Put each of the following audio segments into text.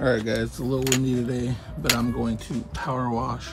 All right, guys, it's a little windy today, but I'm going to power wash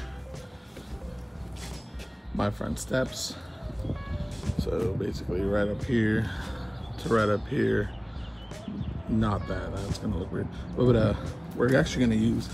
my front steps. So basically right up here to right up here. Not that, that's gonna look weird. But uh, we're actually gonna use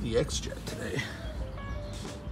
the X-Jet today.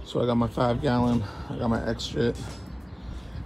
So I got my five gallon, I got my X-Jet,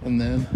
and then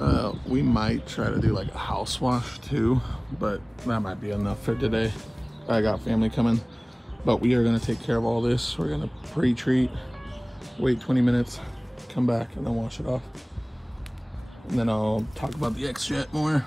uh, we might try to do like a house wash too, but that might be enough for today. I got family coming, but we are gonna take care of all this. We're gonna pre-treat, wait 20 minutes, come back and then wash it off. And then I'll talk about the X-Jet more.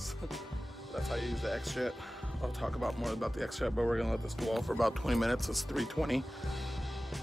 That's how you use the X-Jet. I'll talk about more about the X-Jet, but we're gonna let this dwell for about 20 minutes. It's 320.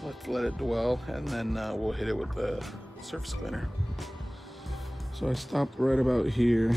Let's let it dwell, and then uh, we'll hit it with the surface cleaner. So I stopped right about here.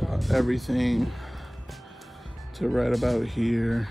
Got everything to right about here.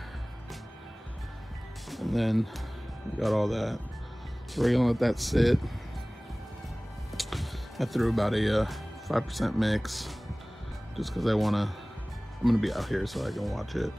And then got all that. So we're gonna let that sit. I threw about a uh, 5% mix just because I want to, I'm to be out here so I can watch it.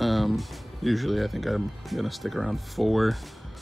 Um, usually I think I'm to stick around four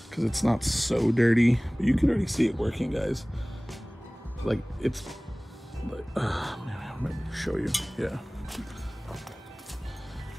because it's not so dirty, but you can already see it working, guys. Like, it's, like, uh, I'm going to show you, yeah.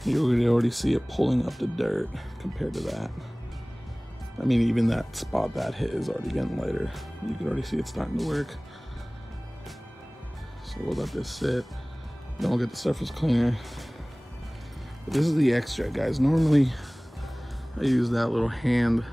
You already see it pulling up the dirt compared to that. I mean, even that spot that hit is already getting lighter. You can already see it starting to work. So we'll let this sit. Then we'll get the surface cleaner. But this is the X-Jet, guys. Normally, I use that little hand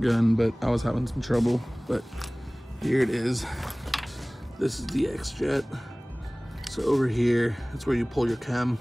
gun, but I was having some trouble. But here it is. This is the X-Jet. So over here, that's where you pull your chem.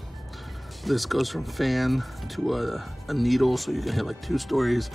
This goes from fan to a, a needle, so you can hit like two stories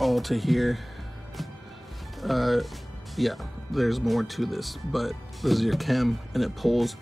all to here. Uh, yeah, there's more to this, but this is your chem and it pulls.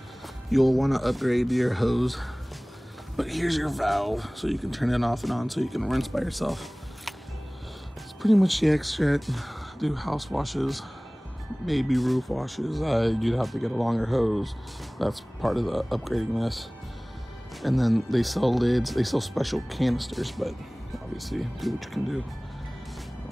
You'll want to upgrade your hose, but here's your valve so you can turn it off and on so you can rinse by yourself. It's pretty much the X-Jet. Do house washes, maybe roof washes. Uh, you'd have to get a longer hose. That's part of the upgrading this. And then they sell lids. They sell special canisters, but obviously do what you can do.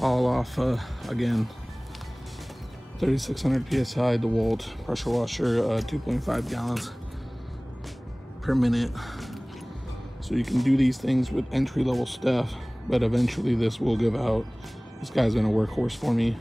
All off, uh, again, 3600 psi DeWalt pressure washer, uh, 2.5 gallons per minute. So you can do these things with entry level stuff, but eventually this will give out. This guy's been a workhorse for me.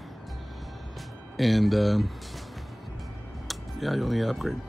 And um, yeah, you only upgrade.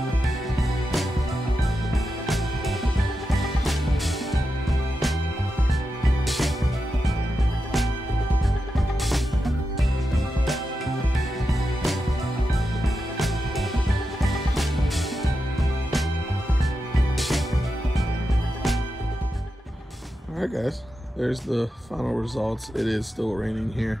Right, guys, there's the final results. It is still raining here.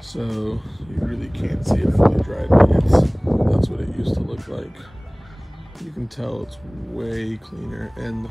So you really can't see it fully dried, but it's, that's what it used to look like. You can tell it's way cleaner and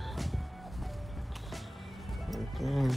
right there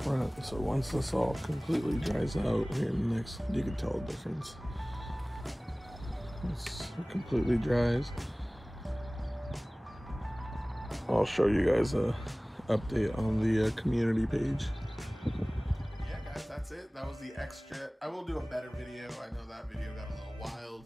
front. So once this all completely dries out here in the next, you can tell the difference. It's completely dries. I'll show you guys a update on the uh, community page. Yeah, guys, that's it. That was the X-Jet. I will do a better video. I know that video got a little wild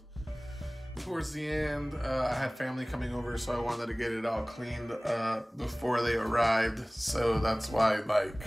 towards the end. Uh, I had family coming over, so I wanted to get it all cleaned uh, before they arrived. So that's why, like,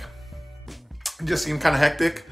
it just seemed kind of hectic.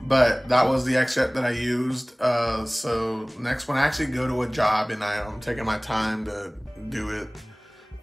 But that was the X-Jet that I used. Uh, so next when I actually go to a job and I, am taking my time to do it,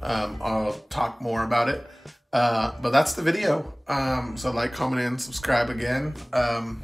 um, I'll talk more about it. Uh, but that's the video. Um, so like, comment, and subscribe again. Um,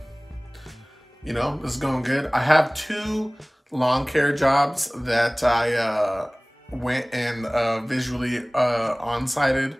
you know, this is going good. I have two lawn care jobs that I uh, went and uh, visually uh, on-sited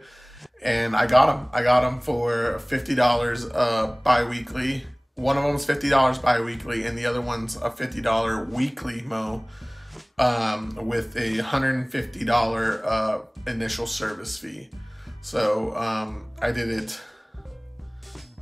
and I got them. I got them for fifty dollars uh, bi-weekly. One of them is fifty dollars bi-weekly, and the other one's a fifty dollar weekly mow um, with a hundred and fifty dollar uh, initial service fee. So um, I did it.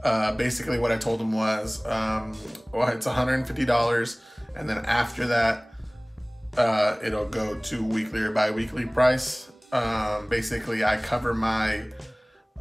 Uh, basically, what I told them was, um, well, it's one hundred and fifty dollars, and then after that, uh, it'll go to weekly or bi-weekly price. Um, basically, I cover my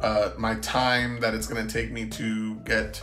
uh, my time that it's going to take me to get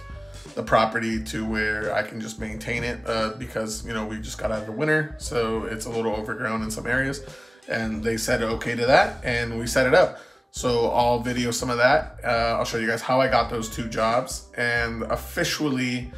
the property to where I can just maintain it uh, because you know we just got out of the winter, so it's a little overgrown in some areas. And they said okay to that, and we set it up. So I'll video some of that. Uh, I'll show you guys how I got those two jobs, and officially,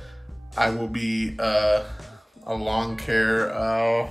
I will be uh, a lawn care uh,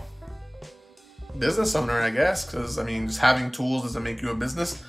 business owner, I guess. Because I mean, just having tools doesn't make you a business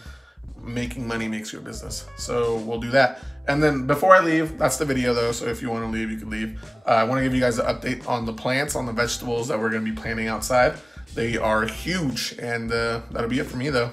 making money makes you a business. So we'll do that. And then before I leave, that's the video though. So if you want to leave, you can leave. Uh, I want to give you guys an update on the plants, on the vegetables that we're going to be planting outside. They are huge, and uh, that'll be it for me though.